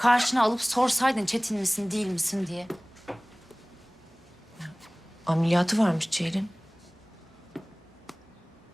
Karşına alıp sorsaydın Çetin misin değil misin diye. Ameliyatı varmış Ceylin.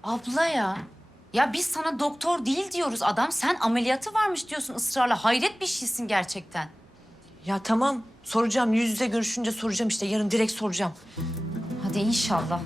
Abla ya. Ya biz sana doktor değil diyoruz adam. Sen ameliyatı varmış diyorsun ısrarla. Hayret bir şeysin gerçekten. Ya tamam soracağım yüz yüze görüşünce soracağım işte yarın direkt soracağım. Hadi inşallah.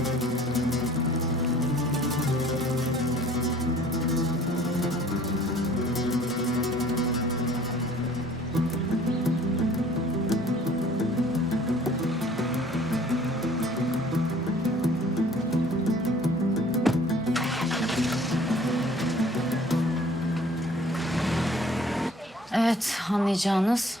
Evet anlayacağınız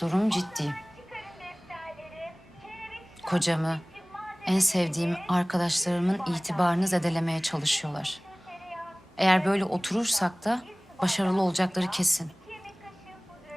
durum ciddi. Kocamı, en sevdiğim arkadaşlarımın itibarını zedelemeye çalışıyorlar. Eğer böyle oturursak da başarılı olacakları kesin.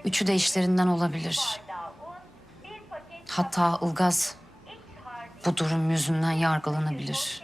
Üçü de işlerinden olabilir. Hatta Ilgaz bu durum yüzünden yargılanabilir.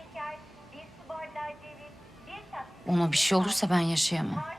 Ona bir şey olursa ben yaşayamam.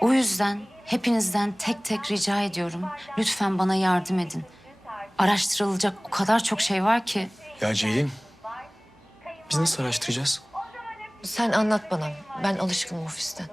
O yüzden hepinizden tek tek rica ediyorum. Lütfen bana yardım edin. Araştırılacak o kadar çok şey var ki. Ya Ceylin, biz nasıl araştıracağız? Sen anlat bana. Ben alışkınım ofisten.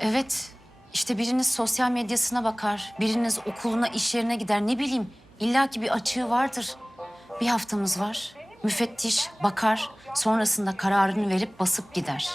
Evet, işte biriniz sosyal medyasına bakar, biriniz okuluna, iş yerine gider. Ne bileyim, illaki bir açığı vardır. Bir haftamız var. Müfettiş bakar, sonrasında kararını verip basıp gider.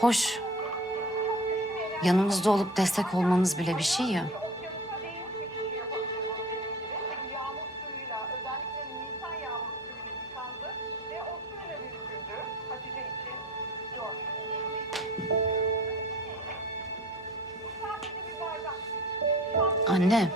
Hoş. Yanımızda olup destek olmanız bile bir şey ya. Anne.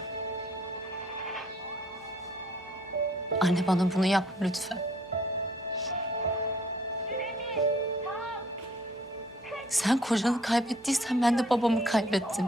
Anne bana bunu yapma lütfen. Sen kocanı kaybettiysen ben de babamı kaybettim.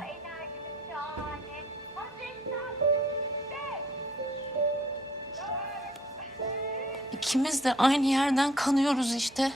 İkimiz de aynı yerden kanıyoruz işte.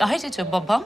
Ayrıca babam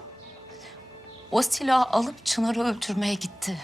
o silahı alıp Çınar'ı öldürmeye gitti.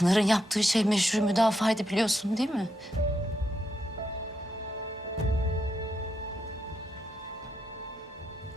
Çınar'ın yaptığı şey meşru müdafaydı biliyorsun değil mi?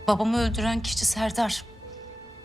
Babamı öldüren kişi Serdar.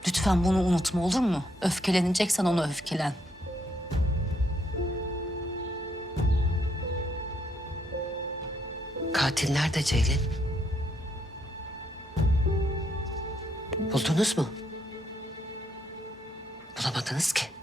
Lütfen bunu unutma olur mu? Öfkeleneceksen ona öfkelen. Katil nerede Ceylin? Buldunuz mu? Bulamadınız ki.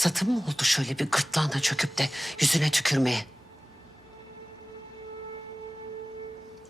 Fırsatım mı oldu şöyle bir gırtlağına çöküp de yüzüne tükürmeye?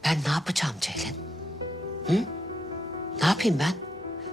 Ben ne yapacağım Ceylin? Hı? Ne yapayım ben?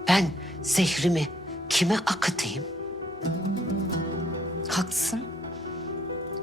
Ben zehrimi kime akıtayım? Haklısın.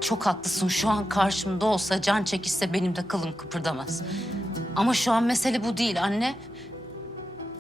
Çok haklısın. Şu an karşımda olsa can çekişse benim de kılım kıpırdamaz. Ama şu an mesele bu değil anne.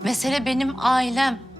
Mesele benim ailem.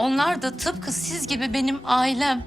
Onlar da tıpkı siz gibi benim ailem.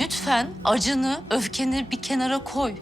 Lütfen acını, öfkeni bir kenara koy.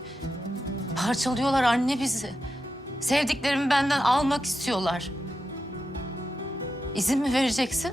Parçalıyorlar anne bizi. Sevdiklerimi benden almak istiyorlar. İzin mi vereceksin?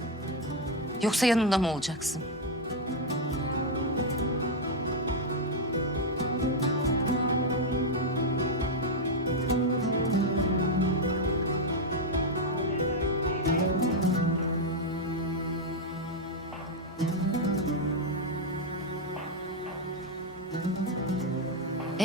Yoksa yanımda mı olacaksın?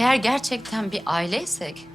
Eğer gerçekten bir aileysek,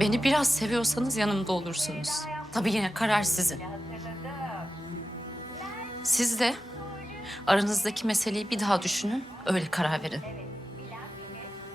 beni biraz seviyorsanız yanımda olursunuz. Tabii yine karar sizin. Siz de aranızdaki meseleyi bir daha düşünün, öyle karar verin.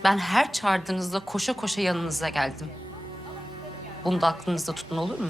Ben her çağırdığınızda koşa koşa yanınıza geldim. Bunu da aklınızda tutun olur mu?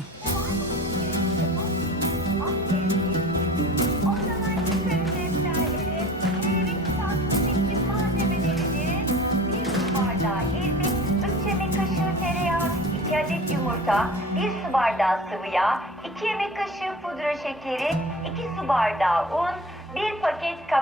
1 adet yumurta, 1 su bardağı sıvı yağ, 2 yemek kaşığı pudra şekeri, 2 su bardağı un, 1 paket kabartma